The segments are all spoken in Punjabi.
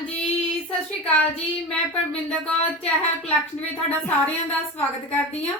ਹਾਂਜੀ, ਸਤਿ ਸ਼੍ਰੀ ਅਕਾਲ ਜੀ। ਮੈਂ ਪਰਮਿੰਦਰ ਕੌਰ ਚਾਹੇ ਕਲੈਕਸ਼ਨ ਵਿੱਚ ਤੁਹਾਡਾ ਸਾਰਿਆਂ ਦਾ ਸਵਾਗਤ ਕਰਦੀ ਹਾਂ।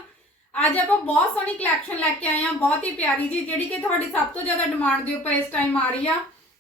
ਅੱਜ ਆਪਾਂ ਬਹੁਤ ਸੋਹਣੀ ਕਲੈਕਸ਼ਨ ਲੈ ਕੇ ਆਏ ਹਾਂ, ਬਹੁਤ ਹੀ ਪਿਆਰੀ ਜੀ, ਜਿਹੜੀ ਕਿ ਤੁਹਾਡੀ ਸਭ ਤੋਂ ਜ਼ਿਆਦਾ ਡਿਮਾਂਡ ਦੇ ਉੱਪਰ ਇਸ ਟਾਈਮ ਆ ਰਹੀ ਆ।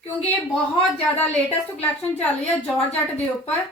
ਕਿਉਂਕਿ ਇਹ ਬਹੁਤ ਜ਼ਿਆਦਾ ਲੇਟੈਸਟ ਕਲੈਕਸ਼ਨ ਚੱਲ ਰਹੀ ਹੈ ਜਾਰਜਟ ਦੇ ਉੱਪਰ।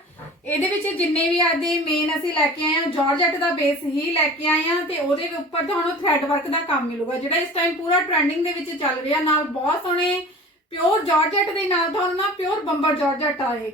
ਇਹਦੇ ਵਿੱਚ ਜਿੰਨੇ ਵੀ ਅੱਜ ਦੇ ਮੇਨ ਅਸੀਂ ਲੈ ਕੇ ਆਏ ਹਾਂ ਜਾਰਜਟ ਦਾ ਬੇਸ ਹੀ ਲੈ ਕੇ ਆਏ ਹਾਂ ਤੇ ਉਹਦੇ ਉੱਪਰ ਤੁਹਾਨੂੰ ਥ੍ਰੈਡ ਵਰਕ ਦਾ ਕੰਮ ਮਿਲੂਗਾ, ਜਿਹੜਾ ਇਸ ਟਾਈਮ ਪੂਰਾ ਟ੍ਰੈਂਡਿੰਗ ਦੇ ਵਿੱਚ ਚੱਲ ਰਿਹਾ। ਨਾਲ ਬਹੁਤ ਸੋਹਣੇ ਪਿਓਰ ਜਾਰਜਟ ਦੇ ਨਾਲ ਤੁਹਾਨੂੰ ਨਾ ਪਿਓਰ ਬੰਬਰ ਜਾਰਜਟ ਆਏ।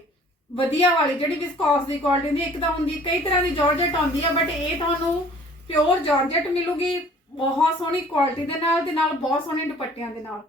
ਵਧੀਆ ਵਾਲੀ ਜਿਹੜੀ ਵਿਸਕੋਸ ਦੀ ਕੁਆਲਿਟੀ ਹੁੰਦੀ ਹੈ। ਇੱਕ ਤਾਂ ਹੁੰਦੀ ਕਈ ਤਰ੍ਹਾਂ ਦੀ ਜਾਰਜਟ ਆਉਂਦੀ ਆ ਬਟ ਇਹ ਤੁਹਾਨੂੰ ਪਿਓਰ ਜਾਰਜਟ ਮਿਲੂਗੀ ਬਹੁਤ ਸੋਹਣੀ ਕੁਆਲਿਟੀ ਦੇ ਨਾਲ ਤੇ ਨਾਲ ਬਹੁਤ ਸੋਹਣੇ ਦੁਪੱਟਿਆਂ ਦੇ ਨਾਲ।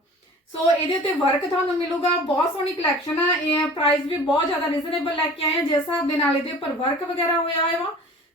ਸੋ ਇਹਦੇ ਤੇ ਵਰਕ ਤੁਹਾਨੂੰ ਮਿਲੂਗਾ ਬਹੁਤ ਸੋਹਣੀ ਕਲੈਕਸ਼ਨ ਆ ਇਹ ਪ੍ਰਾਈਸ ਵੀ ਬਹੁਤ ਜ਼ਿਆਦਾ ਰੀਜ਼ਨੇਬਲ ਲੈ ਕੇ ਆਏ ਆ ਜਿਸ ਹਿਸਾਬ ਦੇ ਨਾਲ ਇਹਦੇ ਉੱਪਰ ਵਰਕ ਵਗੈਰਾ ਹੋਇਆ ਹੋਇਆ ਵਾ।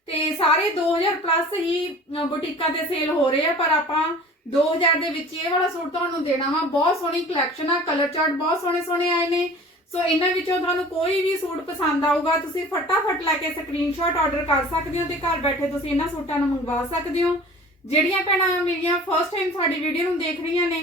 ਤੇ ਸਾਰੇ 2000 ਪਲੱਸ ਹੀ ਅ, ਬੁਟੀਕਾਂ ਤੇ ਸੇਲ ਹੋ ਰਹੇ ਆ ਪਰ ਆਪਾਂ 2000 ਦੇ ਵਿੱਚ ਇਹ ਵਾਲਾ ਸੂਟ ਤੁਹਾਨੂੰ ਦੇਣਾ ਵਾ। ਬਹੁਤ ਸੋਹਣੀ ਕਲੈਕਸ਼ਨ ਆ ਕਲਰ ਚਾਰਟ ਬਹੁਤ ਸੋਹਣੇ ਸੋਹਣੇ ਆਏ ਨੇ। ਸੋ ਇਹਨਾਂ ਵਿੱਚੋਂ ਤੁਹਾਨੂੰ ਕੋਈ ਵੀ ਸੂਟ ਪਸੰਦ ਆਊਗਾ, ਤੁਸੀਂ ਫਟਾਫਟ ਲੈ ਕੇ ਸਕਰੀਨਸ਼ਾਟ ਆਰਡਰ ਕਰ ਸਕਦੇ ਹੋ ਤੇ ਘਰ ਬੈਠੇ ਤੁਸੀਂ ਇਹਨਾਂ ਸੂਟਾਂ ਨੂੰ ਮੰਗਵਾ ਸਕਦੇ ਹੋ। ਜਿਹੜੀਆਂ ਭੈਣਾਂ ਮੇਰੀਆਂ ਫਰਸਟ ਟਾਈਮ ਸਾਡੀ ਵੀਡੀਓ ਨੂੰ ਦੇਖ ਰਹੀਆਂ ਨੇ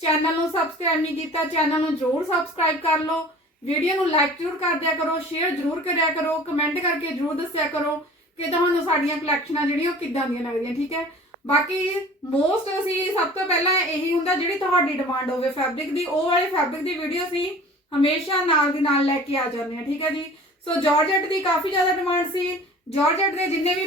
ਚੈਨਲ ਨੂੰ ਸਬਸਕ੍ਰਾਈਬ ਨਹੀਂ ਕੀਤਾ ਚੈਨਲ ਨੂੰ ਜ਼ਰੂਰ ਸਬਸਕ੍ਰਾਈਬ ਕਰ ਲਓ। ਵੀਡੀਓ ਨੂੰ ਲਾਈਕ ਜ਼ਰੂਰ ਕਰ ਦਿਆ ਕਰੋ ਸ਼ੇਅਰ ਜ਼ਰੂਰ ਕਰਿਆ ਕਰੋ ਕਮੈਂਟ ਕਰਕੇ ਜ਼ਰੂਰ ਦੱਸਿਆ ਕਰੋ ਕਿ ਤੁਹਾਨੂੰ ਸਾਡੀਆਂ ਕਲੈਕਸ਼ਨਾਂ ਜਿਹੜੀਆਂ ਉਹ ਕਿੱਦਾਂ ਦੀਆਂ ਲੱਗਦੀਆਂ, ਠੀਕ ਹੈ? ਬਾਕੀ ਮੋਸਟ ਅਸੀਂ ਸਭ ਤੋਂ ਪਹਿਲਾਂ ਇਹੀ ਹੁੰਦਾ ਜਿਹੜੀ ਤੁਹਾਡੀ ਡਿਮਾਂਡ ਹੋਵੇ ਫੈਬਰਿਕ ਦੀ, ਉਹ ਵਾਲੇ ਫੈਬਰਿਕ ਦੀ ਵੀਡੀਓ ਅਸੀਂ ਹਮੇਸ਼ਾ ਨਾਲ ਦੀ ਨਾਲ ਲੈ ਕੇ ਆ ਜਾਂਦੇ ਹਾਂ ਠੀਕ ਹੈ ਜੀ? ਸੋ ਜਾਰਜਟ ਦੀ ਕਾਫੀ ਜ਼ਿਆਦਾ ਡਿਮਾਂਡ ਸੀ। ਜਾਰਜਟ ਦੇ ਜਿੰਨੇ ਵੀ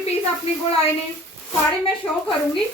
ਪੀਸ ਆਪਣੇ ਕੋਲ ਆਏ ਨੇ, ਸਾਰੇ ਮੈਂ ਸ਼ੋਅ ਕਰੂੰਗੀ।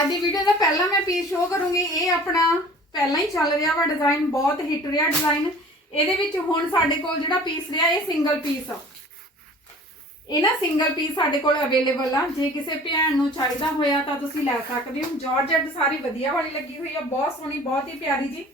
ਅੱਜ ਦੀ ਵੀਡੀਓ ਦਾ ਪਹਿਲਾ ਮੈਂ ਪੀਸ ਸ਼ੋਅ ਕਰੂੰਗੀ। ਇਹ ਆਪਣਾ ਪਹਿਲਾਂ ਹੀ ਚੱਲ ਰਿਹਾ ਵਾ ਡਿਜ਼ਾਈਨ ਬਹੁਤ ਹਿੱਟ ਰਿਹਾ ਡਿਜ਼ਾਈਨ ਇਹਦੇ ਵਿੱਚ ਹੁਣ ਸਾਡੇ ਕੋਲ ਜਿਹੜਾ ਪੀਸ ਰਿਹਾ, ਇਹ ਸਿੰਗਲ ਪੀਸ ਆ। ਇਹ ਨਾ ਸਿੰਗਲ ਪੀਸ ਸਾਡੇ ਕੋਲ ਅਵੇਲੇਬਲ ਆ। ਜੇ ਕਿਸੇ ਭੈਣ ਨੂੰ ਚਾਹੀਦਾ ਹੋਇਆ ਤਾਂ ਤੁਸੀਂ ਲੈ ਸਕਦੇ ਹੋ। ਜਾਰਜਟ ਸਾਰੀ ਵਧੀਆ ਵਾਲੀ ਲੱਗੀ ਹੋਈ ਆ। ਬਹੁਤ ਸੋਹਣੀ, ਬਹੁਤ ਹੀ ਪਿਆਰੀ ਜੀ।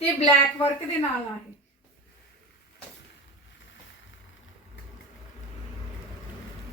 ਤੇ ਬਲੈਕ ਵਰਕ ਦੇ ਨਾਲ ਆ ਇਹ।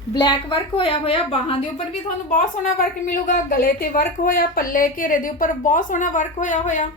ਬਲੈਕ ਵਰਕ ਹੋਇਆ ਹੋਇਆ ਬਾਹਾਂ ਦੇ ਉੱਪਰ ਵੀ ਤੁਹਾਨੂੰ ਬਹੁਤ ਸੋਹਣਾ ਵਰਕ ਮਿਲੂਗਾ, ਗਲੇ ਤੇ ਵਰਕ ਹੋਇਆ, ਪੱਲੇ, ਘੇਰੇ ਦੇ ਉੱਪਰ ਬਹੁਤ ਸੋਹਣਾ ਵਰਕ ਹੋਇਆ ਹੋਇਆ।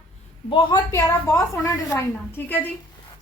ਬਹੁਤ ਪਿਆਰਾ, ਬਹੁਤ ਸੋਹਣਾ ਡਿਜ਼ਾਈਨ ਆ, ਠੀਕ ਹੈ ਜੀ?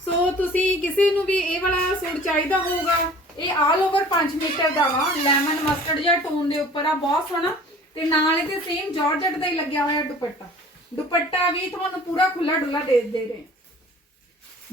ਸੋ ਤੁਸੀਂ ਕਿਸੇ ਨੂੰ ਵੀ ਇਹ ਵਾਲਾ ਸੂਟ ਚਾਹੀਦਾ ਹੋਊਗਾ, ਇਹ ਆਲ ਓਵਰ 5 ਮੀਟਰ ਦਾ ਵਾ ਲੈਮਨ ਮਸਟਰਡ ਜਾਂ ਟੋਨ ਦੇ ਉੱਪਰ ਆ, ਬਹੁਤ ਸੋਹਣਾ। ਤੇ ਨਾਲ ਇਹਦੇ ਸੇਮ ਜਾਰਜਟ ਦਾ ਹੀ ਲੱਗਿਆ ਹੋਇਆ ਦੁਪੱਟਾ। ਦੁਪੱਟਾ ਵੀ ਤੁਹਾਨੂੰ ਪੂਰਾ ਖੁੱਲਾ ਡੁੱਲਾ ਦੇ ਦੇ ਰਹੇ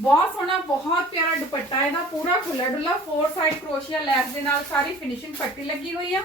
ਬਹੁਤ ਸੋਹਣਾ, ਬਹੁਤ ਪਿਆਰਾ ਦੁਪੱਟਾ ਇਹਦਾ, ਪੂਰਾ ਖੁੱਲਾ ਡੁੱਲਾ ਫੋਰ ਸਾਈਡ ਕਰੋਸ਼ੀਆ ਲੈਸ ਦੇ ਨਾਲ ਸਾਰੀ ਫਿਨਿਸ਼ਿੰਗ ਪੱਟੀ ਲੱਗੀ ਹੋਈ ਆ।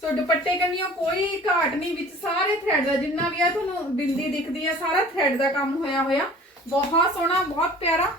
ਸੋ ਦੁਪੱਟੇ ਕੰਨੀਓ ਕੋਈ ਘਾਟ ਨਹੀਂ, ਵਿੱਚ ਸਾਰੇ ਥ੍ਰੈਡ ਦਾ ਜਿੰਨਾ ਵੀ ਆ ਤੁਹਾਨੂੰ ਬਿੰਦੀ ਦਿਖਦੀ ਆ, ਸਾਰਾ ਥ੍ਰੈਡ ਦਾ ਕੰਮ ਹੋਇਆ ਹੋਇਆ। ਬਹੁਤ ਸੋਹਣਾ, ਬਹੁਤ ਪਿਆਰਾ।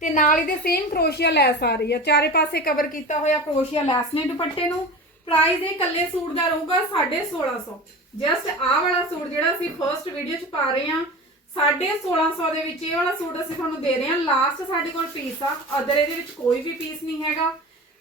ਤੇ ਨਾਲ ਇਹਦੇ ਸੇਮ ਕਰੋਸ਼ੀਆ ਲੈਸ ਆ ਰਹੀ ਆ। ਚਾਰੇ ਪਾਸੇ ਕਵਰ ਕੀਤਾ ਹੋਇਆ ਕਰੋਸ਼ੀਆ ਲੈਸ ਨੇ ਦੁਪੱਟੇ ਨੂੰ। ਪ੍ਰਾਈਸ ਇਹ ਇਕੱਲੇ ਸੂਟ ਦਾ ਰਹੂਗਾ 1650 ਜਸਟ ਆਹ ਵਾਲਾ ਸੂਟ ਜਿਹੜਾ ਅਸੀਂ ਫਰਸਟ ਵੀਡੀਓ 'ਚ ਪਾ ਰਹੇ ਆ 1650 ਦੇ ਵਿੱਚ ਇਹ ਵਾਲਾ ਸੂਟ ਅਸੀਂ ਤੁਹਾਨੂੰ ਦੇ ਰਹੇ ਹਾਂ। ਲਾਸਟ ਸਾਡੇ ਕੋਲ ਪੀਸ ਆ ਅਦਰ ਇਹਦੇ ਵਿੱਚ ਕੋਈ ਵੀ ਪੀਸ ਨਹੀਂ ਹੈਗਾ।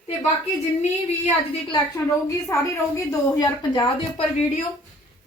ਤੇ ਬਾਕੀ ਜਿੰਨੀ ਵੀ ਅੱਜ ਦੀ ਕਲੈਕਸ਼ਨ ਰਹੂਗੀ, ਸਾਰੀ ਰਹੂਗੀ 2050 ਦੇ ਉੱਪਰ ਵੀਡੀਓ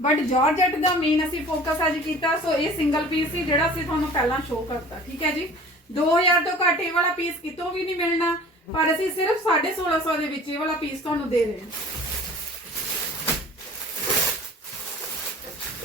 ਬਟ ਜਾਰਜਟ ਦਾ ਮੇਨ ਅਸੀਂ ਫੋਕਸ ਅੱਜ ਕੀਤਾ ਸੋ ਇਹ ਸਿੰਗਲ ਪੀਸ ਸੀ ਜਿਹੜਾ ਅਸੀਂ ਤੁਹਾਨੂੰ ਪਹਿਲਾਂ ਸ਼ੋਅ ਕਰਤਾ, ਠੀਕ ਹੈ ਜੀ? 2000 ਤੋਂ ਘੱਟ ਇਹ ਵਾਲਾ ਪੀਸ ਕਿਤੋਂ ਵੀ ਨਹੀਂ ਮਿਲਣਾ, ਪਰ ਅਸੀਂ ਸਿਰਫ 1650 ਦੇ ਵਿੱਚ ਇਹ ਵਾਲਾ ਪੀਸ ਤੁਹਾਨੂੰ ਦੇ ਰਹੇ ਹਾਂ।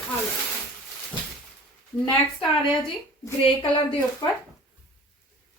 ਆ ਲਓ ਨੈਕਸਟ ਆ ਰਿਹਾ ਜੀ ਗ੍ਰੇ ਕਲਰ ਦੇ ਉੱਪਰ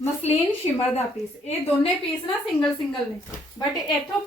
ਮਸਲੀਨ ਸ਼ਿਮਰ ਦਾ ਪੀਸ ਇਹ ਦੋਨੇ ਪੀਸ ਨਾ ਸਿੰਗਲ ਸਿੰਗਲ ਨੇ। ਬਟ ਇੱਥੋਂ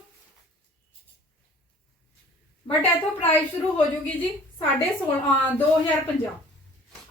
ਬਟ ਇੱਥੋਂ ਪ੍ਰਾਈਸ ਸ਼ੁਰੂ ਹੋ ਜੂਗੀ ਜੀ 16.5 2050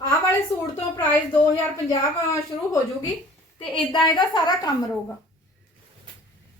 ਆਹ ਵਾਲੇ ਸੂਟ ਤੋਂ ਪ੍ਰਾਈਸ 2050 ਸ਼ੁਰੂ ਹੋ ਜੂਗੀ ਤੇ ਇਦਾਂ ਇਹਦਾ ਸਾਰਾ ਕੰਮ ਰਹੂਗਾ।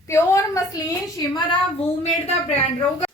ਪਿਓਰ ਮਸਲੀਨ ਸ਼ਿਮਰ ਆ ਵੂਮੇਡ ਦਾ ਬ੍ਰਾਂਡ ਰਹੂਗਾ।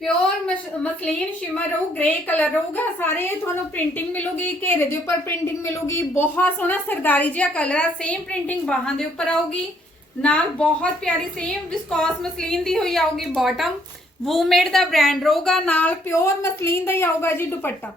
ਪਿਓਰ ਮਸਲੀਨ ਸ਼ਿਮਰ ਰਹੂ ਗ੍ਰੇ ਕਲਰ ਰਹੂਗਾ, ਸਾਰੇ ਤੁਹਾਨੂੰ ਪ੍ਰਿੰਟਿੰਗ ਮਿਲੂਗੀ, ਘੇਰੇ ਦੇ ਉੱਪਰ ਪ੍ਰਿੰਟਿੰਗ ਮਿਲੂਗੀ, ਬਹੁਤ ਸੋਹਣਾ ਸਰਦਾਰੀ ਜਿਹਾ ਕਲਰ ਆ ਸੇਮ ਪ੍ਰਿੰਟਿੰਗ ਬਾਹਾਂ ਦੇ ਉੱਪਰ ਆਊਗੀ, ਨਾਲ ਬਹੁਤ ਪਿਆਰੀ ਸੇਮ ਵਿਸਕੋਸ ਮਸਲੀਨ ਦੀ ਹੋਈ ਆਊਗੀ ਬਾਟਮ ਵੂਮੇਡ ਦਾ ਬ੍ਰਾਂਡ ਰਹੂਗਾ, ਨਾਲ ਪਿਓਰ ਮਸਲੀਨ ਦਾ ਹੀ ਆਊਗਾ ਜੀ ਦੁਪੱਟਾ।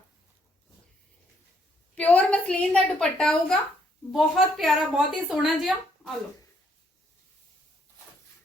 ਪਿਓਰ ਮਸਲੀਨ ਦਾ ਦੁਪੱਟਾ ਆਊਗਾ, ਬਹੁਤ ਪਿਆਰਾ, ਬਹੁਤ ਹੀ ਸੋਹਣਾ ਜਿਹਾ ਆ ਲਓ।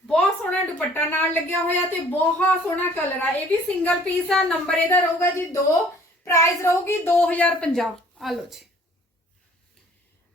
ਬਹੁਤ ਸੋਹਣਾ ਦੁਪੱਟਾ ਨਾਲ ਲੱਗਿਆ ਹੋਇਆ ਤੇ ਬਹੁਤ ਸੋਹਣਾ ਕਲਰ ਆ। ਇਹ ਵੀ ਸਿੰਗਲ ਪੀਸ ਆ ਨੰਬਰ ਇਹਦਾ ਰਹੂਗਾ ਜੀ 2 ਪ੍ਰਾਈਸ ਰਹੂਗੀ 2050 ਆ ਲਓ ਜੀ।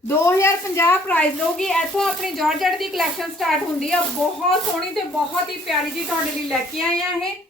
2050 ਪ੍ਰਾਈਸ ਰਹੂਗੀ। ਇੱਥੋਂ ਆਪਣੀ ਜਾਰਜਟ ਦੀ ਕਲੈਕਸ਼ਨ ਸਟਾਰਟ ਹੁੰਦੀ ਆ। ਬਹੁਤ ਸੋਹਣੀ ਤੇ ਬਹੁਤ ਹੀ ਪਿਆਰੀ ਜੀ ਤੁਹਾਡੇ ਲਈ ਲੈ ਕੇ ਆਏ ਆ ਇਹ।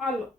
ਆ ਲਓ।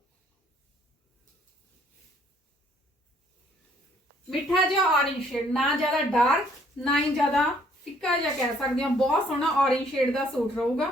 ਮਿੱਠਾ ਜਿਹਾ orange ਸ਼ੇਡ ਨਾ ਜ਼ਿਆਦਾ ਡਾਰਕ ਨਾ ਹੀ ਜ਼ਿਆਦਾ ਫਿੱਕਾ ਜਿਹਾ ਕਹਿ ਸਕਦੇ ਹਾਂ, ਬਹੁਤ ਸੋਹਣਾ orange ਸ਼ੇਡ ਦਾ ਸੂਟ ਰਹੂਗਾ।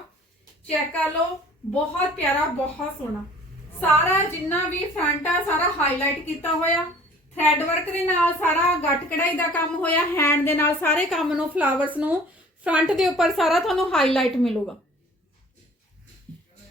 ਚੈੱਕ ਕਰ ਲਓ, ਬਹੁਤ ਪਿਆਰਾ, ਬਹੁਤ ਸੋਹਣਾ। ਸਾਰਾ ਜਿੰਨਾ ਵੀ ਫਰੰਟ ਆ, ਸਾਰਾ ਹਾਈਲਾਈਟ ਕੀਤਾ ਹੋਇਆ। ਥ੍ਰੈਡ ਵਰਕ ਦੇ ਨਾਲ ਸਾਰਾ ਗੱਟ ਕਢਾਈ ਦਾ ਕੰਮ ਹੋਇਆ ਹੈਂਡ ਦੇ ਨਾਲ ਸਾਰੇ ਕੰਮ ਨੂੰ ਫਲਾਵਰਸ ਨੂੰ ਫਰੰਟ ਦੇ ਉੱਪਰ ਸਾਰਾ ਤੁਹਾਨੂੰ ਹਾਈਲਾਈਟ ਮਿਲੂਗਾ।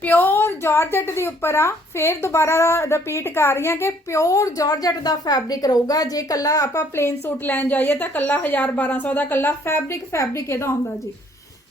ਪਿਓਰ ਜਾਰਜਟ ਦੇ ਉੱਪਰ ਆ, ਫੇਰ ਦੁਬਾਰਾ ਰਿਪੀਟ ਕਰ ਰਹੀ ਹਾਂ ਕਿ ਪਿਓਰ ਜਾਰਜਟ ਦਾ ਫੈਬਰਿਕ ਰਹੂਗਾ। ਜੇ ਕੱਲਾ ਆਪਾਂ ਪਲੇਨ ਸੂਟ ਲੈਣ ਜਾਈਏ ਤਾਂ ਕੱਲਾ 1000 1200 ਦਾ, ਕੱਲਾ ਫੈਬਰਿਕ ਫੈਬਰਿਕ ਇਹਦਾ ਹੁੰਦਾ ਜੀ।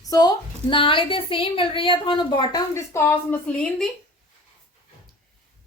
ਸੋ ਨਾਲ ਇਹਦੇ ਸੇਮ ਮਿਲ ਰਹੀ ਹੈ ਤੁਹਾਨੂੰ ਬਾਟਮ ਵਿਸਕੋਸ ਮਸਲੀਨ ਦੀ।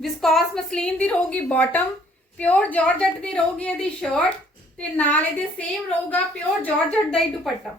ਵਿਸਕੋਸ ਮਸਲੀਨ ਦੀ ਰਹੂਗੀ ਬਾਟਮ ਪਿਓਰ ਜਾਰਜਟ ਦੀ ਰਹੂਗੀ ਇਹਦੀ ਸ਼ਰਟ ਤੇ ਨਾਲ ਇਹਦੇ ਸੇਮ ਰਹੂਗਾ ਪਿਓਰ ਜਾਰਜਟ ਦਾ ਹੀ ਦੁਪੱਟਾ।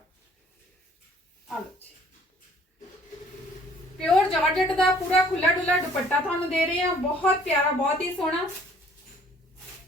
ਆ ਪਿਓਰ ਜਾਰਜਟ ਦਾ ਪੂਰਾ ਖੁੱਲਾ ਡੁੱਲਾ ਦੁਪੱਟਾ ਤੁਹਾਨੂੰ ਦੇ ਰਹੇ ਆ ਬਹੁਤ ਪਿਆਰਾ, ਬਹੁਤ ਹੀ ਸੋਹਣਾ।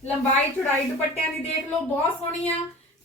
ਲੰਬਾਈ, ਚੌੜਾਈ ਦੁਪੱਟਿਆਂ ਦੀ ਦੇਖ ਲਓ, ਬਹੁਤ ਸੋਹਣੀ ਆ।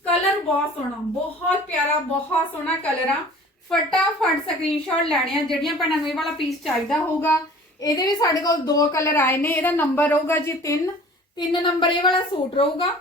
ਕਲਰ ਬਹੁਤ ਸੋਹਣਾ, ਬਹੁਤ ਪਿਆਰਾ, ਬਹੁਤ ਸੋਹਣਾ ਕਲਰ ਆ। ਫਟਾਫਟ ਸਕਰੀਨਸ਼ਾਟ ਲੈਣੇ ਆ, ਜਿਹੜੀਆਂ ਭੈਣਾਂ ਨੂੰ ਇਹ ਵਾਲਾ ਪੀਸ ਚਾਹੀਦਾ ਹੋਊਗਾ। ਇਹਦੇ ਵੀ ਸਾਡੇ ਕੋਲ ਦੋ ਕਲਰ ਆਏ ਨੇ, ਇਹਦਾ ਨੰਬਰ ਰਹੂਗਾ ਜੀ 3 ਤਿੰਨ ਨੰਬਰ ਇਹ ਵਾਲਾ ਸੂਟ ਰਹੂਗਾ।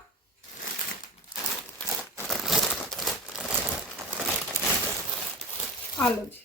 ਆ ਲਓ ਜੀ।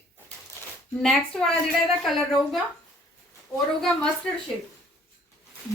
ਨੈਕਸਟ ਵਾਲਾ ਜਿਹੜਾ ਇਹਦਾ ਕਲਰ ਰਹੂਗਾ, ਉਹ ਰਹੂਗਾ ਮਸਟਰਡ ਸ਼ੇਡ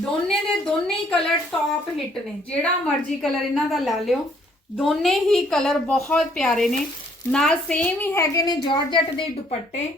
ਦੋਨੇ ਦੇ ਦੋਨੇ ਹੀ ਕਲਰ ਟੌਪ ਹਿੱਟ ਨੇ। ਜਿਹੜਾ ਮਰਜ਼ੀ ਕਲਰ ਇਹਨਾਂ ਦਾ ਲੈ ਲਿਓ। ਦੋਨੇ ਹੀ ਕਲਰ ਬਹੁਤ ਪਿਆਰੇ ਨੇ। ਨਾਲ ਸੇਮ ਹੀ ਹੈਗੇ ਨੇ ਜਾਰਜਟ ਦੇ ਦੁਪੱਟੇ।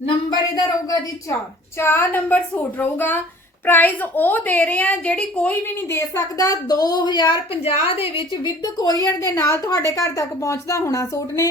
ਨੰਬਰ ਇਹਦਾ ਰਹੂਗਾ ਜੀ 4 4 ਨੰਬਰ ਸੂਟ ਰਹੂਗਾ। ਪ੍ਰਾਈਸ ਉਹ ਦੇ ਰਹੇ ਆ ਜਿਹੜੀ ਕੋਈ ਵੀ ਨਹੀਂ ਦੇ ਸਕਦਾ। 2050 ਦੇ ਵਿੱਚ ਵਿਦ ਕੋਰੀਅਰ ਦੇ ਨਾਲ ਤੁਹਾਡੇ ਘਰ ਤੱਕ ਪਹੁੰਚਦਾ ਹੋਣਾ ਸੂਟ ਨੇ।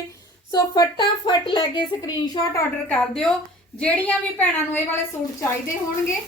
ਸੋ ਫਟਾਫਟ ਲੈ ਕੇ ਸਕਰੀਨਸ਼ਾਟ ਆਰਡਰ ਕਰ ਦਿਓ। ਜਿਹੜੀਆਂ ਵੀ ਭੈਣਾਂ ਨੂੰ ਇਹ ਵਾਲੇ ਸੂਟ ਚਾਹੀਦੇ ਹੋਣਗੇ।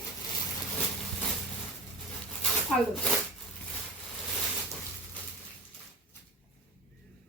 ਹਲੋ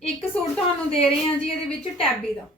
ਇੱਕ ਸੂਟ ਤੁਹਾਨੂੰ ਦੇ ਰਹੇ ਹਾਂ ਜੀ, ਇਹਦੇ ਵਿੱਚ ਟੈਬੀ ਦਾ।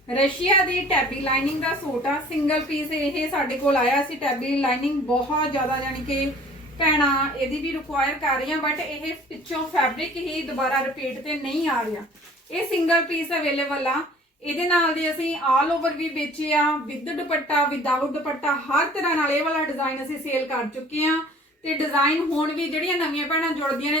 ਰਸ਼ੀਆ ਦੀ ਟੈਬੀ ਲਾਈਨਿੰਗ ਦਾ ਸੂਟ ਆ। ਸਿੰਗਲ ਪੀਸ ਇਹ ਸਾਡੇ ਕੋਲ ਆਇਆ ਸੀ, ਟੈਬੀ ਲਾਈਨਿੰਗ ਬਹੁਤ ਜ਼ਿਆਦਾ ਯਾਨੀ ਕਿ ਭੈਣਾਂ ਇਹਦੀ ਵੀ ਰਿਕੁਆਇਰ ਕਰ ਰਹੀਆਂ ਬਟ ਇਹ ਪਿੱਛੋਂ ਫੈਬਰਿਕ ਹੀ ਦੁਬਾਰਾ ਰਿਪੀਟ ਤੇ ਨਹੀਂ ਆ ਰਿਹਾ ਇਹ ਸਿੰਗਲ ਪੀਸ ਅਵੇਲੇਬਲ ਆ। ਇਹਦੇ ਨਾਲ ਦੇ ਅਸੀਂ ਆਲ ਓਵਰ ਵੀ ਵੇਚੇ ਆ ਵਿਦ ਦੁਪੱਟਾ ਵਿਦਆਊਟ ਦੁਪੱਟਾ, ਹਰ ਤਰ੍ਹਾਂ ਨਾਲ ਇਹ ਵਾਲਾ ਡਿਜ਼ਾਈਨ ਅਸੀਂ ਸੇਲ ਕਰ ਚੁੱਕੇ ਆ। ਤੇ ਡਿਜ਼ਾਈਨ ਹੁਣ ਵੀ ਜਿਹੜੀਆਂ ਨਵੀਆਂ ਭੈਣਾਂ ਜੁੜਦੀਆਂ ਨੇ,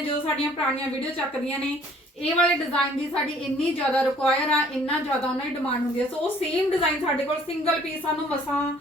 ਜਦੋਂ ਸਾਡੀਆਂ ਪੁਰਾਣੀਆਂ ਵੀਡੀਓ ਚੱਕਦੀਆਂ ਨੇ, ਇਹ ਵਾਲੇ ਡਿਜ਼ਾਈਨ ਦੀ ਸਾਡੀ ਇੰਨੀ ਜ਼ਿਆਦਾ ਰਿਕੁਆਇਰ ਆ, ਇੰਨਾ ਜ਼ਿਆਦਾ ਉਹਨਾਂ ਦੀ ਡਿਮਾਂਡ ਹੁੰਦੀ ਹੈ ਸੋ ਉਹ ਸੇਮ ਡਿਜ਼ਾਈਨ ਸਾਡੇ ਕੋਲ ਸਿੰਗਲ ਪੀਸ ਸਾਨੂੰ ਮਸਾਂ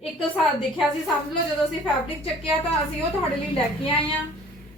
ਇੱਕ ਸਾਥ ਦੇਖਿਆ ਸੀ, ਸਮਝ ਲਓ ਜਦੋਂ ਅਸੀਂ ਫੈਬਰਿਕ ਚੱਕਿਆ ਤਾਂ ਅਸੀਂ ਉਹ ਤੁਹਾਡੇ ਲਈ ਲੈ ਕੇ ਆਏ ਆ।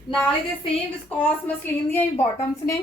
ਨਾਲ ਇਹਦੇ ਸੇਮ ਵਿਸਕੋਸ ਮਸਲੀਨ ਦੀਆਂ ਹੀ ਬਾਟਮਸ ਨੇ।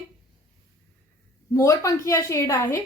ਮੋਰ ਪੰਖੀਆ ਸ਼ੇਡ ਆ ਇਹ।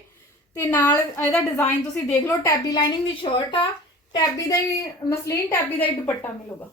ਤੇ ਨਾਲ ਇਹਦਾ ਡਿਜ਼ਾਈਨ ਤੁਸੀਂ ਦੇਖ ਲਓ ਟੈਬੀ ਲਾਈਨਿੰਗ ਦੀ ਸ਼ਰਟ ਆ। ਟੈਬੀ ਦਾ ਹੀ, ਮਸਲੀਨ ਟੈਬੀ ਦਾ ਹੀ ਦੁਪੱਟਾ ਮਿਲੂਗਾ।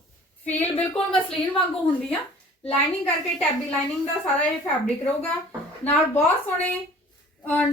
ਫੀਲ ਬਿਲਕੁਲ ਮਸਲੀਨ ਵਾਂਗੂ ਹੁੰਦੀ ਆ। ਲਾਈਨਿੰਗ ਕਰਕੇ ਟੈਬੀ ਲਾਈਨਿੰਗ ਦਾ ਸਾਰਾ ਇਹ ਫੈਬਰਿਕ ਰਹੂਗਾ। ਨਾਲ ਬਹੁਤ ਸੋਹਣੇ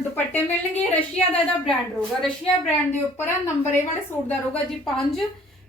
ਦੁਪੱਟੇ ਮਿਲਣਗੇ। ਰਸ਼ੀਆ ਦਾ ਇਹਦਾ ਬ੍ਰਾਂਡ ਰਹੂਗਾ। ਰਸ਼ੀਆ ਬ੍ਰਾਂਡ ਦੇ ਉੱਪਰ ਆ ਨੰਬਰ ਇਹ ਵਾਲੇ ਸੂਟ ਦਾ ਰਹੂਗਾ ਜੀ 5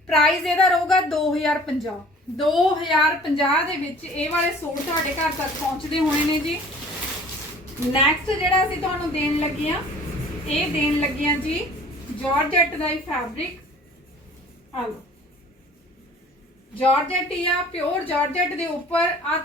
ਪ੍ਰਾਈਸ ਇਹਦਾ ਰਹੂਗਾ 2050 2050 ਦੇ ਵਿੱਚ ਇਹ ਵਾਲੇ ਸੂਟ ਤੁਹਾਡੇ ਘਰ ਤੱਕ ਪਹੁੰਚਦੇ ਹੋਣੇ ਨੇ ਜੀ। ਨੈਕਸਟ ਜਿਹੜਾ ਅਸੀਂ ਤੁਹਾਨੂੰ ਦੇਣ ਲੱਗੇ ਆ ਇਹ ਦੇਣ ਲੱਗੇ ਆ ਜੀ ਜਾਰਜਟ ਦਾ ਹੀ ਫੈਬਰਿਕ ਆ ਲਓ। ਜਾਰਜਟ ਹੀ ਆ ਪਿਓਰ ਜਾਰਜਟ ਦੇ ਉੱਪਰ ਆ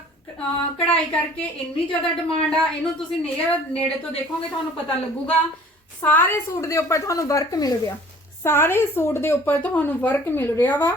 ਕਢਾਈ ਕਰਕੇ ਇੰਨੀ ਜ਼ਿਆਦਾ ਡਿਮਾਂਡ ਆ, ਇਹਨੂੰ ਤੁਸੀਂ ਨੇੜੇ ਨੇੜੇ ਤੋਂ ਦੇਖੋਗੇ ਤੁਹਾਨੂੰ ਪਤਾ ਲੱਗੂਗਾ। ਸਾਰੇ ਸੂਟ ਦੇ ਉੱਪਰ ਤੁਹਾਨੂੰ ਵਰਕ ਮਿਲ ਰਿਹਾ। ਸਾਰੇ ਸੂਟ ਦੇ ਉੱਪਰ ਤੁਹਾਨੂੰ ਵਰਕ ਮਿਲ ਰਿਹਾ ਵਾ।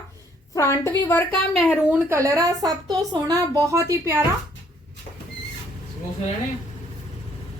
ਫਰੰਟ ਵੀ ਵਰਕ ਆ ਮਹਿਰੂਨ ਕਲਰ ਆ, ਸਭ ਤੋਂ ਸੋਹਣਾ, ਬਹੁਤ ਹੀ ਪਿਆਰਾ। ਸਮੋਸੇ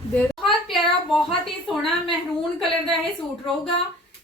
ਬਹੁਤ ਪਿਆਰਾ, ਬਹੁਤ ਹੀ ਸੋਹਣਾ ਮਹਿਰੂਨ ਕਲਰ ਦਾ ਇਹ ਸੂਟ ਰਹੂਗਾ।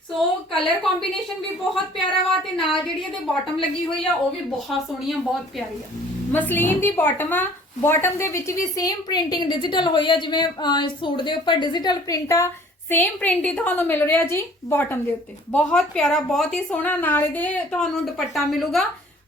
ਸੋ ਕਲਰ ਕੰਬੀਨੇਸ਼ਨ ਵੀ ਬਹੁਤ ਪਿਆਰਾ ਵਾ ਤੇ ਨਾਲ ਜਿਹੜੀ ਇਹਦੇ ਬਾਟਮ ਲੱਗੀ ਹੋਈ ਆ, ਉਹ ਵੀ ਬਹੁਤ ਸੋਹਣੀ ਆ, ਬਹੁਤ ਪਿਆਰੀ ਆ। ਮਸਲੀਨ ਦੀ ਬਾਟਮ ਆ। ਬਾਟਮ ਦੇ ਵਿੱਚ ਵੀ ਸੇਮ ਪ੍ਰਿੰਟਿੰਗ ਡਿਜੀਟਲ ਹੋਈ ਆ, ਜਿਵੇਂ ਸੂਟ ਦੇ ਉੱਪਰ ਡਿਜੀਟਲ ਪ੍ਰਿੰਟ ਆ। ਸੇਮ ਪ੍ਰਿੰਟ ਹੀ ਤੁਹਾਨੂੰ ਮਿਲ ਰਿਹਾ ਜੀ ਬਾਟਮ ਦੇ ਉੱਤੇ। ਬਹੁਤ ਪਿਆਰਾ, ਬਹੁਤ ਹੀ ਸੋਹਣਾ, ਨਾਲ ਇਹਦੇ ਤੁਹਾਨੂੰ ਦੁਪੱਟਾ ਮਿਲੂਗਾ।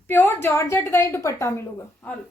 ਪਿਓਰ ਜਾਰਜਟ ਦਾ ਹੀ ਦੁਪੱਟਾ ਮਿਲੂਗਾ। ਆ ਲਓ।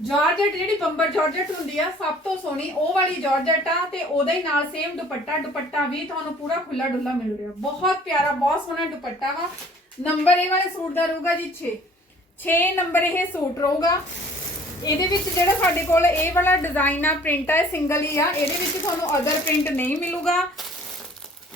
ਜਾਰਜਟ ਜਿਹੜੀ ਬੰਬਰ ਜਾਰਜਟ ਹੁੰਦੀ ਆ ਸਭ ਤੋਂ ਸੋਹਣੀ ਉਹ ਵਾਲੀ ਜਾਰਜਟ ਆ ਤੇ ਉਹਦੇ ਹੀ ਨਾਲ ਸੇਮ ਦੁਪੱਟਾ ਦੁਪੱਟਾ ਵੀ ਤੁਹਾਨੂੰ ਪੂਰਾ ਖੁੱਲਾ ਡੁੱਲਾ ਮਿਲ ਰਿਹਾ। ਬਹੁਤ ਪਿਆਰਾ ਬਹੁਤ ਸੋਹਣਾ ਦੁਪੱਟਾ ਵਾ। ਨੰਬਰ ਇਹ ਵਾਲੇ ਸੂਟ ਦਾ ਰਹੂਗਾ ਜੀ 6 6 ਨੰਬਰ ਇਹ ਸੂਟ ਰਹੂਗਾ। ਇਹਦੇ ਵਿੱਚ ਜਿਹੜਾ ਸਾਡੇ ਕੋਲ ਇਹ ਵਾਲਾ ਡਿਜ਼ਾਈਨ ਆ ਪ੍ਰਿੰਟ ਆ ਸਿੰਗਲ ਹੀ ਆ। ਇਹਦੇ ਵਿੱਚ ਤੁਹਾਨੂੰ ਅਦਰ ਪ੍ਰਿੰਟ ਨਹੀਂ ਮਿਲੂਗਾ।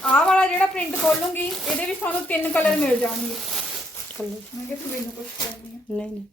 ਆਹ ਵਾਲਾ ਜਿਹੜਾ ਪ੍ਰਿੰਟ ਖੋਲੂੰਗੀ ਇਹਦੇ ਵਿੱਚ ਤੁਹਾਨੂੰ ਤਿੰਨ ਕਲਰ ਮਿਲ ਜਾਣਗੇ। ਮੈਂ ਕਿਹਾ ਮੈਨੂੰ ਕੁਝ ਕਰਨੀ ਆ। ਨਹੀਂ ਨਹੀਂ।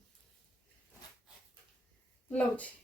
ਲਓ ਜੀ।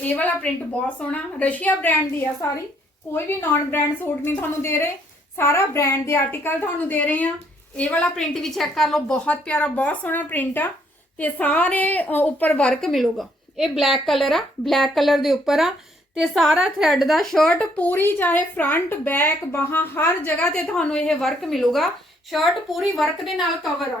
ਇਹ ਵਾਲਾ ਪ੍ਰਿੰਟ ਬਹੁਤ ਸੋਹਣਾ। ਰਸ਼ੀਆ ਬ੍ਰਾਂਡ ਦੀ ਆ ਸਾਰੀ। ਕੋਈ ਵੀ ਨਾਨ ਬ੍ਰਾਂਡ ਸੂਟ ਨਹੀਂ ਤੁਹਾਨੂੰ ਦੇ ਰਹੇ। ਸਾਰਾ ਬ੍ਰਾਂਡ ਦੇ ਆਰਟੀਕਲ ਤੁਹਾਨੂੰ ਦੇ ਰਹੇ ਆ। ਇਹ ਵਾਲਾ ਪ੍ਰਿੰਟ ਵੀ ਚੈੱਕ ਕਰ ਲਓ। ਬਹੁਤ ਪਿਆਰਾ ਬਹੁਤ ਸੋਹਣਾ ਪ੍ਰਿੰਟ ਆ। ਤੇ ਸਾਰੇ ਅ, ਉੱਪਰ ਵਰਕ ਮਿਲੂਗਾ। ਇਹ ਬਲੈਕ ਕਲਰ ਆ। ਬਲੈਕ ਕਲਰ ਦੇ ਉੱਪਰ ਆ। ਤੇ ਸਾਰਾ ਥ੍ਰੈਡ ਦਾ ਸ਼ਰਟ ਪੂਰੀ ਚਾਹੇ ਫਰੰਟ ਬੈਕ ਬਾਹਾਂ ਹਰ ਜਗ੍ਹਾ ਤੇ ਤੁਹਾਨੂੰ ਇਹ ਵਰਕ ਮਿਲੂਗਾ। ਸ਼ਰਟ ਪੂਰੀ ਵਰਕ ਦੇ ਨਾਲ ਕਵਰ ਆ।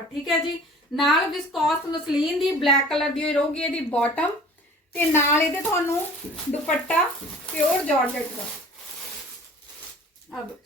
ਠੀਕ ਹੈ ਜੀ? ਨਾਲ ਵਿਸਕੋਸ ਮਸਲੀਨ ਦੀ ਬਲੈਕ ਕਲਰ ਦੀ ਰਹੂਗੀ ਇਹਦੀ ਬਾਟਮ ਤੇ ਨਾਲ ਇਹਦੇ ਤੁਹਾਨੂੰ ਦੁਪੱਟਾ ਪਿਓਰ ਜਾਰਜਟ ਦਾ। ਆ ਲਓ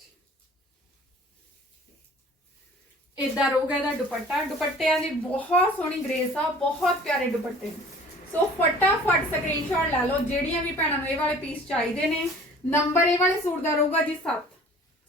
ਇਦਾਂ ਰਹੂਗਾ ਇਹਦਾ ਦੁਪੱਟਾ। ਦੁਪੱਟਿਆਂ ਦੀ ਬਹੁਤ ਸੋਹਣੀ ਗ੍ਰੇਸ ਆ, ਬਹੁਤ ਪਿਆਰੇ ਦੁਪੱਟੇ। ਨੇ ਸੋ ਫਟਾਫਟ ਸਕਰੀਨਸ਼ਾਟ ਲੈ ਲਓ, ਜਿਹੜੀਆਂ ਵੀ ਭੈਣਾਂ ਨੂੰ ਇਹ ਵਾਲੇ ਪੀਸ ਚਾਹੀਦੇ ਨੇ। ਨੰਬਰ ਇਹ ਵਾਲੇ ਸੂਟ ਦਾ ਰਹੂਗਾ ਜੀ 7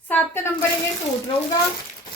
7 ਨੰਬਰ ਇਹ ਸੂਟ ਰਹੂਗਾ।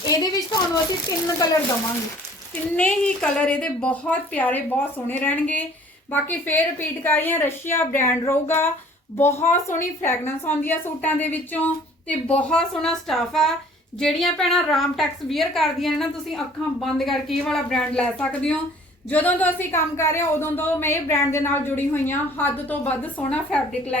ਇਹਦੇ ਵਿੱਚ ਤੁਹਾਨੂੰ ਅਸੀਂ ਤਿੰਨ ਕਲਰ ਦਵਾਂਗੇ। ਤਿੰਨੇ ਹੀ ਕਲਰ ਇਹਦੇ ਬਹੁਤ ਪਿਆਰੇ, ਬਹੁਤ ਸੋਹਣੇ ਰਹਿਣਗੇ। ਬਾਕੀ ਫੇਰ ਰਿਪੀਟ ਕਰ ਰਹੀ ਹਾਂ, ਰਸ਼ੀਆ ਬ੍ਰਾਂਡ ਰਹੂਗਾ। ਬਹੁਤ ਸੋਹਣੀ ਫ੍ਰੈਗਨੈਂਸ ਆਉਂਦੀ ਆ ਸੂਟਾਂ ਦੇ ਵਿੱਚੋਂ ਤੇ ਬਹੁਤ ਸੋਹਣਾ ਸਟਾਫ ਆ। ਜਿਹੜੀਆਂ ਭੈਣਾਂ ਰਾਮ ਟੈਕਸ ਵੀਅਰ ਕਰਦੀਆਂ ਨੇ ਨਾ, ਤੁਸੀਂ ਅੱਖਾਂ ਬੰਦ ਕਰਕੇ ਇਹ ਵਾਲਾ ਬ੍ਰਾਂਡ ਲੈ ਸਕਦੇ ਹੋ। ਜਦੋਂ ਤੋਂ ਅਸੀਂ ਕੰਮ ਕਰ ਰਹੇ ਹਾਂ, ਉਦੋਂ ਤੋਂ ਮੈਂ ਇਹ ਬ੍ਰਾਂਡ ਦੇ ਨਾਲ ਜੁੜੀ ਹੋਈ ਹਾਂ। ਹੱਦ ਤੋਂ ਵੱਧ ਸੋਹਣਾ ਫੈਬਰਿਕ ਲੈ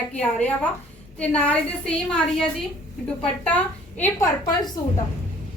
ਕੇ ਆ ਰਿਹਾ ਵਾ। ਤੇ ਨਾਲ ਇਹਦੇ ਸੇਮ ਆ ਰਹੀ ਆ ਜੀ ਦੁਪੱਟਾ। ਇਹ ਪਰਪਲ ਸੂਟ ਆ।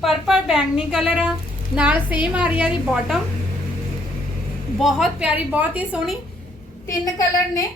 ਪਰਪਲ ਬੈਂਗਨੀ ਕਲਰ ਆ। ਨਾਲ ਸੇਮ ਆ ਰਹੀ ਆ ਦੀ ਬਾਟਮ ਬਹੁਤ ਪਿਆਰੀ, ਬਹੁਤ ਹੀ ਸੋਹਣੀ। ਤਿੰਨ ਕਲਰ ਨੇ।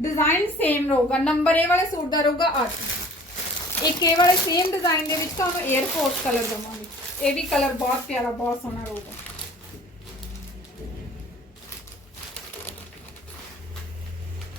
ਡਿਜ਼ਾਈਨ ਸੇਮ ਰਹੂਗਾ। ਨੰਬਰ ਇਹ ਵਾਲੇ ਸੂਟ ਦਾ ਰਹੂਗਾ 8 ਇੱਕ ਇਹ ਵਾਲੇ ਸੇਮ ਡਿਜ਼ਾਈਨ ਦੇ ਵਿੱਚ ਤੁਹਾਨੂੰ 에ਅਰ ਫੋਰਸ ਕਲਰ ਦਵਾਂਗੇ। ਇਹ ਵੀ ਕਲਰ ਬਹੁਤ ਪਿਆਰਾ, ਬਹੁਤ ਸੋਹਣਾ ਰਹੂਗਾ।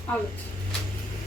ਆ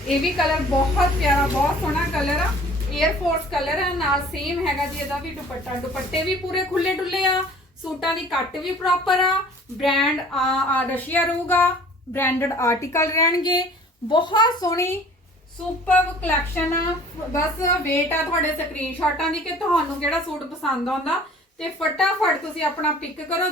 ਇਹ ਵੀ ਕਲਰ ਬਹੁਤ ਪਿਆਰਾ, ਬਹੁਤ ਸੋਹਣਾ ਕਲਰ ਆ। 에ਅਰ ਫੋਰਸ ਕਲਰ ਆ, ਨਾਲ ਸੇਮ ਹੈਗਾ ਜੀ ਇਹਦਾ ਵੀ ਦੁਪੱਟਾ। ਦੁਪੱਟੇ ਵੀ ਪੂਰੇ ਖੁੱਲੇ ਡੁੱਲੇ ਆ, ਸੂਟਾਂ ਦੀ ਕੱਟ ਵੀ ਪ੍ਰੋਪਰ ਆ ਬ੍ਰਾਂਡ ਆ ਰਸ਼ੀਆ ਰਹੂਗਾ ਬ੍ਰਾਂਡਡ ਆਰਟੀਕਲ ਰਹਿਣਗੇ। ਬਹੁਤ ਸੋਹਣੀ ਸੁਪਰ ਕਲੈਕਸ਼ਨ ਆ। ਬਸ ਵੇਟ ਆ ਤੁਹਾਡੇ ਸਕਰੀਨਸ਼ਾਟਾਂ ਦੀ ਕਿ ਤੁਹਾਨੂੰ ਕਿਹੜਾ ਸੂਟ ਪਸੰਦ ਆਉਂਦਾ। ਤੇ ਫਟਾਫਟ ਤੁਸੀਂ ਆਪਣਾ ਪਿਕ ਕਰੋ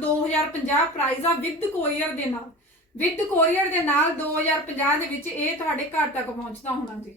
2050 ਪ੍ਰਾਈਸ ਆ ਵਿਦ ਕੋਰੀਅਰ ਦੇ ਨਾਲ। ਵਿਦ ਕੋਰੀਅਰ ਦੇ ਨਾਲ 2050 ਦੇ ਵਿੱਚ ਇਹ ਤੁਹਾਡੇ ਘਰ ਤੱਕ ਪਹੁੰਚਦਾ ਹੋਣਾ ਜੀ।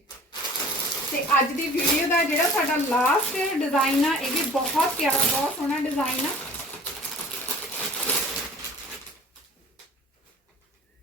ਤੇ ਅੱਜ ਦੀ ਵੀਡੀਓ ਦਾ ਜਿਹੜਾ ਸਾਡਾ ਲਾਸਟ ਡਿਜ਼ਾਈਨ ਆ, ਇਹ ਵੀ ਬਹੁਤ ਪਿਆਰਾ, ਬਹੁਤ ਸੋਹਣਾ ਡਿਜ਼ਾਈਨ ਆ।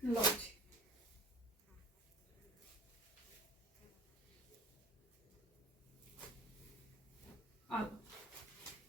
ਲਓ ਜੀ।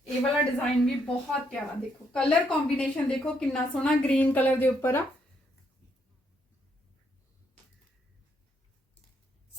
ਇਹ ਵਾਲਾ ਡਿਜ਼ਾਈਨ ਵੀ ਬਹੁਤ ਪਿਆਰਾ, ਦੇਖੋ। ਕਲਰ ਕੰਬੀਨੇਸ਼ਨ ਦੇਖੋ ਕਿੰਨਾ ਸੋਹਣਾ ਗ੍ਰੀਨ ਕਲਰ ਦੇ ਉੱਪਰ ਆ।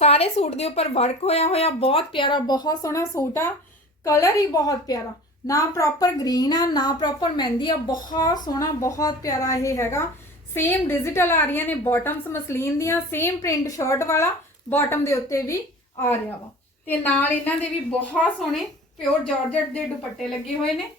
ਸਾਰੇ ਸੂਟ ਦੇ ਉੱਪਰ ਵਰਕ ਹੋਇਆ ਹੋਇਆ, ਬਹੁਤ ਪਿਆਰਾ, ਬਹੁਤ ਸੋਹਣਾ ਸੂਟ ਆ। ਕਲਰ ਹੀ ਬਹੁਤ ਪਿਆਰਾ। ਨਾ ਪ੍ਰੋਪਰ ਗ੍ਰੀਨ ਆ, ਨਾ ਪ੍ਰੋਪਰ ਮਹਿੰਦੀ ਆ, ਬਹੁਤ ਸੋਹਣਾ, ਬਹੁਤ ਪਿਆਰਾ ਇਹ ਹੈਗਾ। ਸੇਮ ਡਿਜੀਟਲ ਆ ਰਹੀਆਂ ਨੇ ਬਾਟਮਸ ਮਸਲੀਨ ਦੀਆਂ ਸੇਮ ਪ੍ਰਿੰਟ ਸ਼ਰਟ ਵਾਲਾ ਬਾਟਮ ਦੇ ਉੱਤੇ ਵੀ ਆ ਰਿਹਾ ਵਾ। ਤੇ ਨਾਲ ਇਹਨਾਂ ਦੇ ਵੀ ਬਹੁਤ ਸੋਹਣੇ ਪਿਓਰ ਜਾਰਜਟ ਦੇ ਦੁਪੱਟੇ ਲੱਗੇ ਹੋਏ ਨੇ।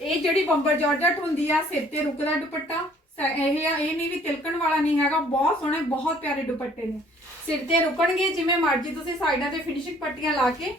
ਇਹ ਜਿਹੜੀ ਬੰਬਰ ਜਾਰਜਟ ਹੁੰਦੀ ਆ, ਸਿਰ ਤੇ ਰੁਕਦਾ ਦੁਪੱਟਾ। ਇਹ ਆ, ਇਹ ਨਹੀਂ ਵੀ ਤਿਲਕਣ ਵਾਲਾ ਨਹੀਂ ਹੈਗਾ, ਬਹੁਤ ਸੋਹਣੇ, ਬਹੁਤ ਪਿਆਰੇ ਦੁਪੱਟੇ ਨੇ। ਸਿਰ ਤੇ ਰੁਕਣਗੇ ਜਿਵੇਂ ਮਰਜ਼ੀ, ਤੁਸੀਂ ਸਾਈਡਾਂ ਤੇ ਫਿਨਿਸ਼ਿੰਗ ਪੱਟੀਆਂ ਲਾ ਕੇ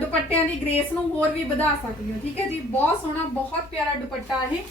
ਦੁਪੱਟਿਆਂ ਦੀ ਗ੍ਰੇਸ ਨੂੰ ਹੋਰ ਵੀ ਵਧਾ ਸਕਦੇ ਹੋ, ਠੀਕ ਹੈ ਜੀ? ਬਹੁਤ ਸੋਹਣਾ, ਬਹੁਤ ਪਿਆਰਾ ਦੁਪੱਟਾ ਇਹ।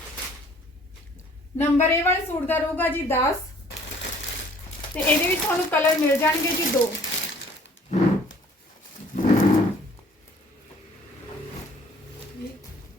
ਨੰਬਰ ਇਹ ਵਾਲੇ ਸੂਟ ਦਾ ਰਹੂਗਾ ਜੀ 10 ਤੇ ਇਹਦੇ ਵਿੱਚ ਤੁਹਾਨੂੰ ਕਲਰ ਮਿਲ ਜਾਣਗੇ ਜੀ ਦੋ।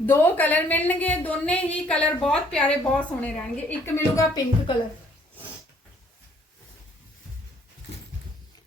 ਦੋ ਕਲਰ ਮਿਲਣਗੇ, ਦੋਨੇ ਹੀ ਕਲਰ ਬਹੁਤ ਪਿਆਰੇ, ਬਹੁਤ ਸੋਹਣੇ ਰਹਿਣਗੇ। ਇੱਕ ਮਿਲੂਗਾ ਪਿੰਕ ਕਲਰ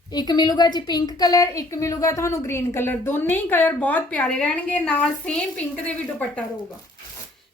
ਇੱਕ ਮਿਲੂਗਾ ਜੀ ਪਿੰਕ ਕਲਰ ਇੱਕ ਮਿਲੂਗਾ ਤੁਹਾਨੂੰ ਗ੍ਰੀਨ ਕਲਰ ਦੋਨੇ ਹੀ ਕਲਰ ਬਹੁਤ ਪਿਆਰੇ ਰਹਿਣਗੇ, ਨਾਲ ਸੇਮ ਪਿੰਕ ਦੇ ਵੀ ਦੁਪੱਟਾ ਰਹੂਗਾ।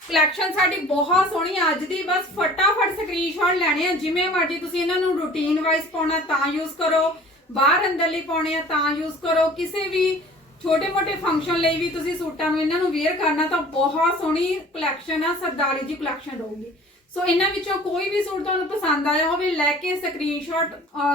ਕਲੈਕਸ਼ਨ ਸਾਡੀ ਬਹੁਤ ਸੋਹਣੀ ਆ, ਅੱਜ ਦੀ ਬਸ ਫਟਾਫਟ ਸਕਰੀਨਸ਼ਾਟ ਲੈਣੇ ਆ, ਜਿਵੇਂ ਮਰਜ਼ੀ ਤੁਸੀਂ ਇਹਨਾਂ ਨੂੰ ਰੂਟੀਨ ਵਾਈਜ਼ ਪਾਉਣਾ ਤਾਂ ਯੂਜ਼ ਕਰੋ, ਬਾਹਰ ਅੰਦਰ ਲਈ ਪਾਉਣੇ ਆ ਤਾਂ ਯੂਜ਼ ਕਰੋ, ਕਿਸੇ ਵੀ ਛੋਟੇ-ਮੋਟੇ ਫੰਕਸ਼ਨ ਲਈ ਵੀ ਤੁਸੀਂ ਸੂਟਾਂ ਨੂੰ ਇਹਨਾਂ ਨੂੰ ਵੇਅਰ ਕਰਨਾ ਤਾਂ ਬਹੁਤ ਸੋਹਣੀ ਕਲੈਕਸ਼ਨ ਆ ਸਰਦਾਰੀ ਜੀ ਕਲੈਕਸ਼ਨ ਰਹੂਗੀ। ਸੋ ਇਹਨਾਂ ਵਿੱਚੋਂ ਕੋਈ ਵੀ ਸੂਟ ਤੁਹਾਨੂੰ ਪਸੰਦ ਆਇਆ ਹੋਵੇ, ਲੈ ਕੇ ਸਕਰੀਨਸ਼ਾਟ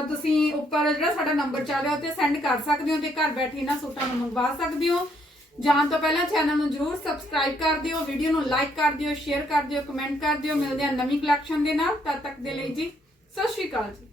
ਤੁਸੀਂ ਉੱਪਰ ਜਿਹੜਾ ਸਾਡਾ ਨੰਬਰ ਚੱਲ ਰਿਹਾ ਉੱਤੇ ਸੈਂਡ ਕਰ ਸਕਦੇ ਹੋ ਤੇ ਘਰ ਬੈਠੇ ਇਹਨਾਂ ਸੂਟਾਂ ਨੂੰ ਮੰਗਵਾ ਸਕਦੇ ਹੋ। ਜਾਣ ਤੋਂ ਪਹਿਲਾਂ ਚੈਨਲ ਨੂੰ ਜਰੂਰ ਸਬਸਕ੍ਰਾਈਬ ਕਰ ਦਿਓ ਵੀਡੀਓ ਨੂੰ ਲਾਈਕ ਕਰ ਦਿਓ ਸ਼ੇਅਰ ਕਰ ਦਿਓ ਕਮੈਂਟ ਕਰ ਦਿਓ। ਮਿਲਦੇ ਹਾਂ ਨਵੀਂ ਕਲੈਕਸ਼ਨ ਦੇ ਨਾਲ, ਤਦ ਤੱਕ ਦੇ ਲਈ ਜੀ, ਸਤਿ ਸ਼੍ਰੀ ਅਕਾਲ ਜੀ।